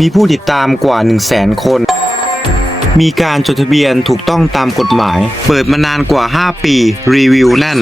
มีผู้ติดตามกว่า 1 0 0 0 0แสนคน มีการจดทะเบียนถูกต้องตามกฎหมาย เปิดมานานกว่า 5 ปี รีวิวแน่น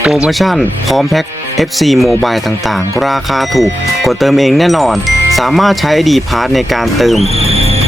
โปรโมชั่น พร้อมแพ็ค FC Mobile ต่างๆ ราคาถูกกดเติมเองแน่นอน สามารถใช้ดีพาร์ทในการเติม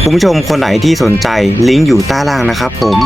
คุณผู้ชมคนไหนที่สนใจลิงก์อยู่ใต้ล่างนะครับผม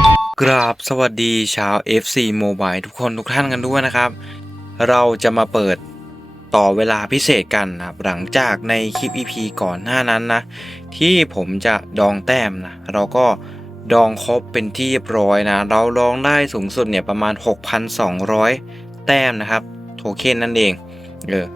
กราบสวัสดีชาว FC Mobile ทุกคนทุกท่านกันด้วยนะครับ เราจะมาเปิด ต่อเวลาพิเศษกันนะครับหลังจากในคลิป EP ก่อนหน้านั้นนะ ที่ผมจะดองแต้มนะเราก็ดองครบเป็นที่เรียบร้อยนะ เราลองได้สูงสุดเนี่ยประมาณ 6,200 แต้มนะครับ โทเค็นนั่นเองเออ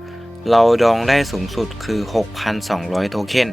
เราดองได้สูงสุดคือ 6,200 โทเค็น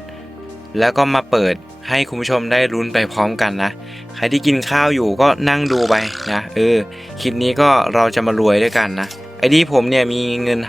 แล้วก็มาเปิดให้คุณผู้ชมได้ลุ้นไปพร้อมกันนะ ใครที่กินข้าวอยู่ก็นั่งดูไปนะ เออ คลิปนี้ก็เราจะมารวยด้วยกันนะ ไอดีผมเนี่ยมีเงิน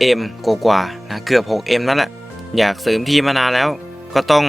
5M กว่าๆนะเกือบ 6M นั่นแหละ อยากเสริมทีมมานานแล้วก็ต้อง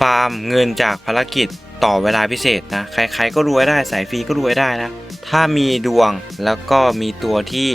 ฟาร์มเงินจากภารกิจต่อเวลาพิเศษนะ ใครๆก็รวยได้สายฟรีก็รวยได้นะ ถ้ามีดวงแล้วก็มีตัวที่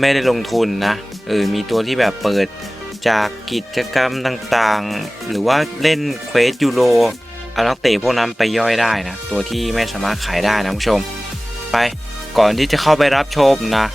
ไม่ได้ลงทุนนะเออมีตัวที่แบบเปิดจากกิจกรรมต่างๆ หรือว่าเล่นเควสยูโรเอานักเตะพวกนั้นไปย่อยได้นะ ตัวที่ไม่สามารถขายได้นะผู้ชม ไปก่อนที่จะเข้าไปรับชมนะ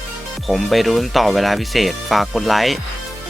ผมไปรุ้นต่อเวลาพิเศษ ฝากกดไลค์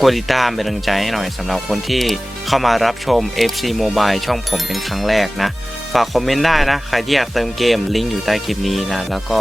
กดติดตามเป็นกำลังใจให้หน่อยสำหรับคนที่เข้ามารับชม FC Mobile ช่องผมเป็นครั้งแรกนะ ฝากคอมเมนต์ได้นะ ใครที่อยากเติมเกมลิงก์อยู่ใต้คลิปนี้นะ แล้วก็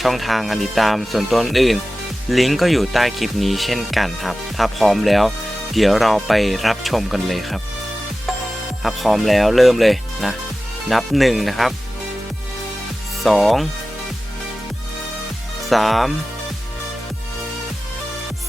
ช่องทางการติดตามส่วนตัวอื่น ลิงก์ก็อยู่ใต้คลิปนี้เช่นกันครับ ถ้าพร้อมแล้ว เดี๋ยวเราไปรับชมกันเลยครับ ถ้าพร้อมแล้วเริ่มเลยนะ นับหนึ่งนะครับสอง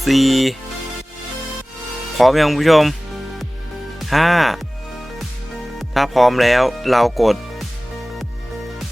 สี่พร้อมยังผู้ชมห้าถ้าพร้อมแล้วเรากด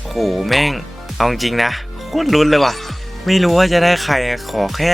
โหแม่ง เอาจริงนะโคตรลุ้นเลยว่ะ ไม่รู้ว่าจะได้ใครขอแค่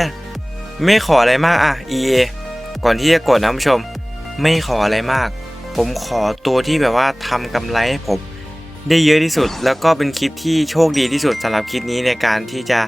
ไม่ขออะไรมากอะ EA ก่อนที่จะกดนะผู้ชม ไม่ขออะไรมาก ผมขอตัวที่แบบว่าทำกำไรให้ผมได้เยอะที่สุด แล้วก็เป็นคลิปที่โชคดีที่สุดสำหรับคลิปนี้ในการที่จะ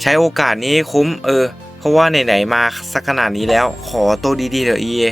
ใช้โอกาสนี้คุ้มเออ ราะว่าไหนๆมาสักขนาดนี้แล้วขอตัวดีๆเถอะ EA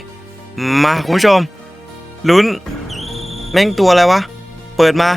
มาคุณผู้ชม ลุ้น แม่งตัวอะไรวะ เปิดมา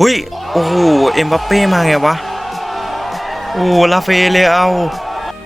หุยโอ้โหเอ็มบัปเป้มาไงวะ โอ้ลาเฟเลเอา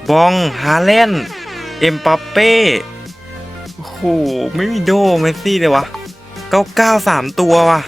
บองฮาเลนเอ็มบัปเป้โอ้โหไม่มีโดเมสซี่เลยวะ99 3ตัววะ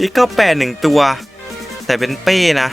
อีก98 1ตัว แต่เป็นเป้นะ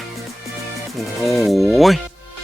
โอ้โห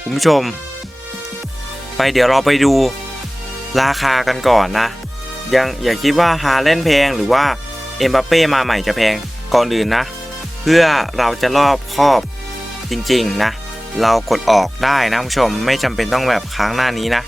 คุณผู้ชม ไปเดี๋ยวเราไปดูราคากันก่อนนะ ยังอย่าคิดว่าฮาเล่นแพงหรือว่าเอ็มบัปเป้มาใหม่จะแพงก่อนอื่นนะ เพื่อเราจะรอบครอบจริงๆนะ เรากดออกได้นะผู้ชมไม่จำเป็นต้องแบบค้างหน้านี้นะ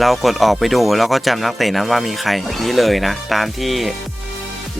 เรากดออกไปดูแล้วก็จำนักเตะนั้นว่ามีใครนี้เลยนะ ตามที่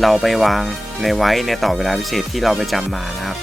เราไปวางในไว้ในต่อเวลาพิเศษที่เราไปจำมานะครับ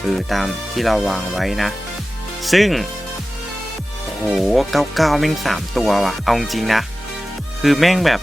คือตามที่เราวางไว้นะ ซึ่ง โอ้โห99แม่ง3ตัวว่ะ เอาจริงนะ คือแม่งแบบ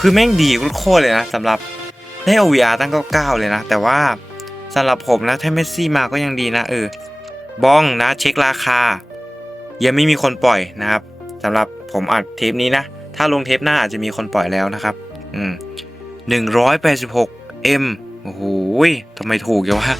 คือแม่งดีโคตรเลยนะสำหรับได้ OVR ตั้ง99เลยนะ แต่ว่าสำหรับผมนะถ้าเมสซี่มาก็ยังดีนะ เออ บ้องนะ เช็คราคา ยังไม่มีคนปล่อยนะครับสำหรับผมอัดเทปนี้นะ ถ้าลงเทปหน้าอาจจะมีคนปล่อยแล้วนะครับ อืมหนึ่งร้อยแปดสิบหกเอ็มโอ้โหทำไมถูกจังวะ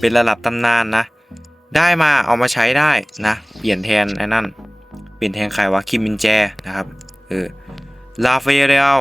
เป็นระดับตำนานนะ ได้มาเอามาใช้ได้นะ เปลี่ยนแทนไอ้นั่น เปลี่ยนแทนใครวะคิมมินแจนะครับเออลาเฟเรล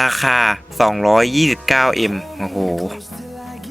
ราคา 229M โอ้โห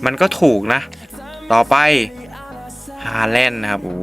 มันก็ถูกนะ ต่อไปฮาแลนด์นะครับ โอ้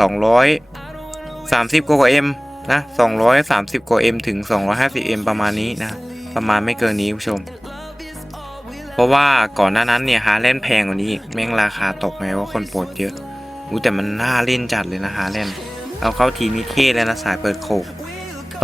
สองร้อยสามสิบกว่า M นะสองร้อยสามสิบกว่า M ถึงสองร้อยห้าสิบ M ประมาณนี้นะ ประมาณไม่เกินนี้คุณผู้ชม เพราะว่าก่อนหน้านั้นเนี่ยฮาแลนด์แพงกว่านี้ แม่งราคาตกไงว่าคนโปรดเยอะ อู้แต่มันน่าเล่นจัดเลยนะฮาแลนด์เอาเข้าทีมนี้เท่เลยนะสายเปิดโคก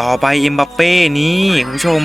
ต่อไปเอ็มบัปเป้นี่คุณผู้ชม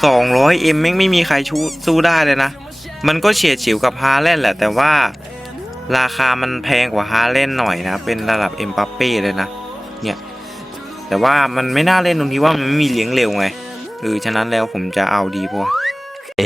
200 M แม่งไม่มีใครชูสู้ได้เลยนะ มันก็เฉียดฉิวกับฮาแลนด์แหละแต่ว่า ราคามันแพงกว่าฮาแลนด์หน่อยนะ เป็นระดับเอ็มบัปเป้เลยนะ เนี่ย แต่ว่ามันไม่น่าเล่นตรงที่ว่ามันไม่มีเลี้ยงเร็วไงเออฉะนั้นแล้วผมจะเอาดีพว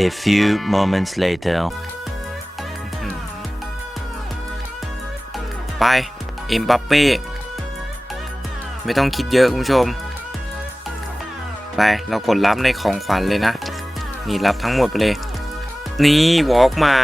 A few moments later. ไป เอ็มบัปเป้ ไม่ต้องคิดเยอะคุณผู้ชม ไป เรากดรับในของขวัญเลยนะ นี่รับทั้งหมดไปเลย นี่วอล์กมา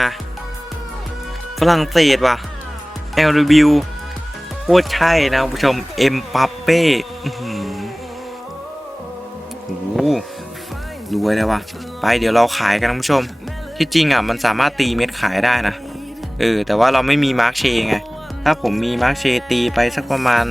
ฝรั่งเศสว่ะ LW โคตรใช่นะคุณผู้ชม เอ็มปัปเป้โอ้โหรวยเลยว่ะ ไปเดี๋ยวเราขายกันนะคุณผู้ชม ที่จริงอะมันสามารถตีเม็ดขายได้นะเออแต่ว่าเราไม่มีมาร์คเชไง ถ้าผมมีมาร์คเชตีไปสักประมาณ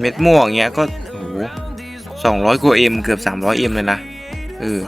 เม็ดม่วงอย่างเงี้ยก็โอ้โหสองร้อยกว่าเอ็มเกือบสามร้อยเอ็มเลยนะเออ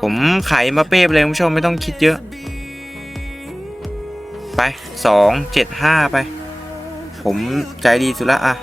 ผมขายมาเป้ไปเลยคุณผู้ชมไม่ต้องคิดเยอะ ไปสองเจ็ดห้าไป ผมใจดีสุดละอะ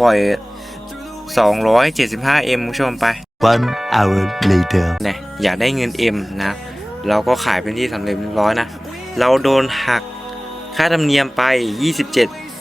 ปล่อยสองร้อยเจ็ดสิบห้าเอ็มคุณผู้ชมไป One hour later. เนี่ยอยากได้เงิน M นะ เราก็ขายเป็นที่สำเร็จเรียบร้อยนะ เราโดนหัก ค่าธรรมเนียมไป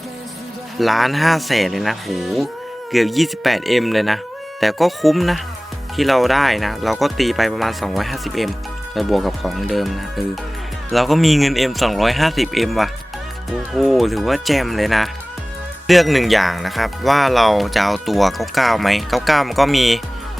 27 ล้าน5แสนเลยนะโหเกือบ 28M เลยนะ แต่ก็คุ้มนะ ที่เราได้นะ เราก็ตีไปประมาณ 250M ไปบวกกับของเดิมนะเออเราก็มีเงิน M 250M ว่ะ โอ้โห ถือว่าแจมเลยนะ เลือกหนึ่งอย่างนะครับ ว่าเราจะเอาตัว 99ไหม99 มันก็มี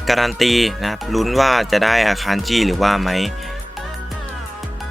การันตีนะครับลุ้นว่าจะได้อาคารจีหรือว่าไหม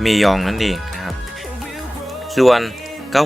เมยองนั่นเอง ส่วน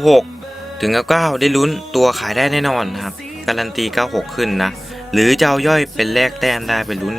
96 ถึง 99 ได้ลุ้นตัวขายได้แน่นอนนะครับ การันตี 96 ขึ้นนะ หรือจะเอาย่อยเป็นแลกแต้มได้ไปลุ้น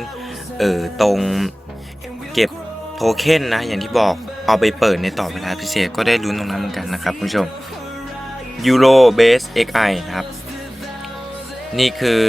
เออตรงเก็บโทเค็นนะ อย่างที่บอกเอาไปเปิดในต่อเวลาพิเศษก็ได้ลุ้นตรงนั้นเหมือนกันนะครับคุณผู้ชม Euro Base XI นะครับ นี่คือ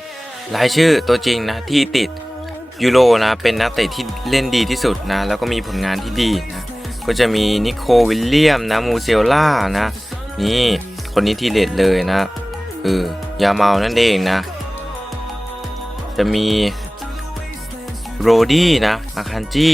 11 รายชื่อตัวจริงนะ ที่ติดยูโรนะ เป็นนักเตะที่เล่นดีที่สุดนะ แล้วก็มีผลงานที่ดีนะ ก็จะมีนิโควิลเลียมนะมูเซลล่านะ นี่คนนี้ที่เด็ดเลยนะเออยาเมานั่นเองนะ จะมีโรดี้นะอาคันจี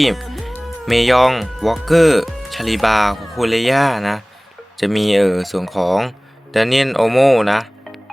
เมยอง วอลเกอร์ ชาลิบาคูเลยานะ จะมีเออส่วนของดานิเอลโอโมนะ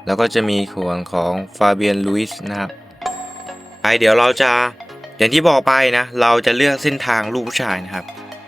แล้วก็จะมีส่วนของฟาเบียนลุยส์นะครับไปเดี๋ยวเราจะอย่างที่บอกไปนะ เราจะเลือกเส้นทางลูกผู้ชายนะครับ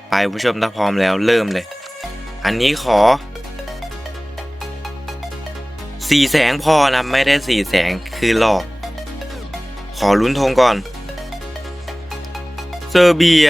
ไปผู้ชมถ้าพร้อมแล้วเริ่มเลย อันนี้ขอสี่แสงพอนะไม่ได้สี่แสงคือหลอก ขอลุ้นธงก่อน เซอร์เบีย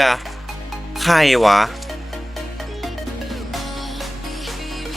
ใครวะ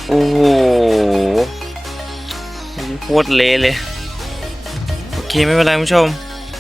โอ้โหโคตรเละเลย โอเคไม่เป็นไรผู้ชม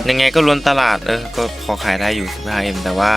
ยังไงก็ล้นตลาด เออ ก็พอขายได้อยู่ 15M แต่ว่า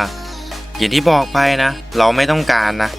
อย่างที่บอกไปนะ เราไม่ต้องการนะ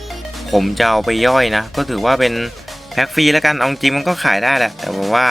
ผมจะเอาไปย่อยนะ ก็ถือว่าเป็นแพ็คฟรีแล้วกันเอาจริงมันก็ขายได้แหละ แต่ว่า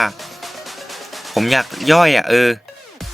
ผมอยากย่อยอะ เออ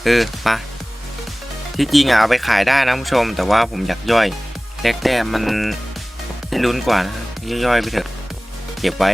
เออมาที่จริงอะเอาไปขายได้นะผู้ชม แต่ว่าผมอยากย่อยแลกแต้มมันได้ลุ้นกว่านะย่อยๆไปเถอะ เก็บไว้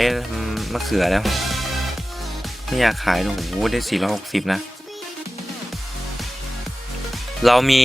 มะเขือแล้ว ไม่อยากขายโอ้โหได้ 460 นะ เรามี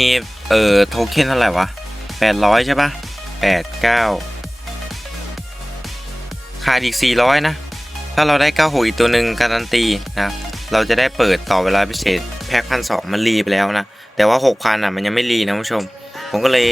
เอ่อ โทเค็นเท่าไหร่วะ 800 ใช่ปะ8 9 ขาดอีก 400 นะ ถ้าเราได้ 96 อีกตัวหนึ่งการันตีนะเราจะได้เปิดต่อเวลาพิเศษ แพ็คพันสองมันรีไปแล้วนะ แต่ว่า 6,000อะมันยังไม่รีนะผู้ชม ผมก็เลย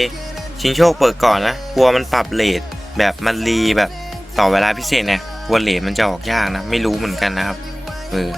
ชิงโชคเปิดก่อนนะ กลัวมันปรับเลทแบบมันรีแบบต่อเวลาพิเศษเนี่ยกลัวเลทมันจะออกยากนะ ไม่รู้เหมือนกันนะครับเออ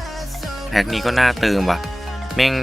แพ็คนี้ก็น่าเติมว่ะ แม่ง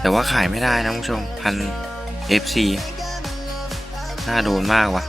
แต่ว่าขายไม่ได้นะผู้ชมพัน FC น่าโดนมากว่ะ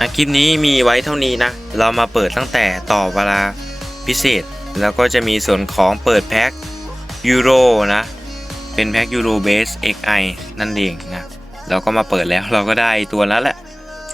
อะคลิปนี้มีไว้เท่านี้นะ เรามาเปิดตั้งแต่ต่อเวลาพิเศษ แล้วก็จะมีส่วนของเปิดแพ็คยูโรนะ เป็นแพ็คยูโรเบส XI นั่นเองนะ เราก็มาเปิดแล้วเราก็ได้ตัวแล้วแหละ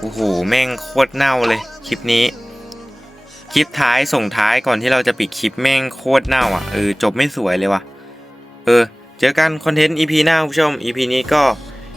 โอ้โห แม่งโคตรเน่าเลยคลิปนี้ คลิปท้ายส่งท้ายก่อนที่เราจะปิดคลิปแม่งโคตรเน่าอะ เออ จบไม่สวยเลยว่ะ เออ เจอกันคอนเทนต์ EP หน้าคุณผู้ชม EP นี้ก็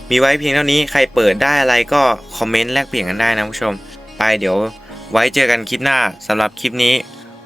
มีไว้เพียงเท่านี้ใครเปิดได้อะไรก็คอมเมนต์แลกเปลี่ยนกันได้นะคุณผู้ชม ไปเดี๋ยวไว้เจอกันคลิปหน้าสำหรับคลิปนี้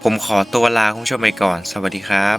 ผมขอตัวลาคุณผู้ชมไปก่อน สวัสดีครับ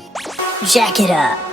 Jack it up.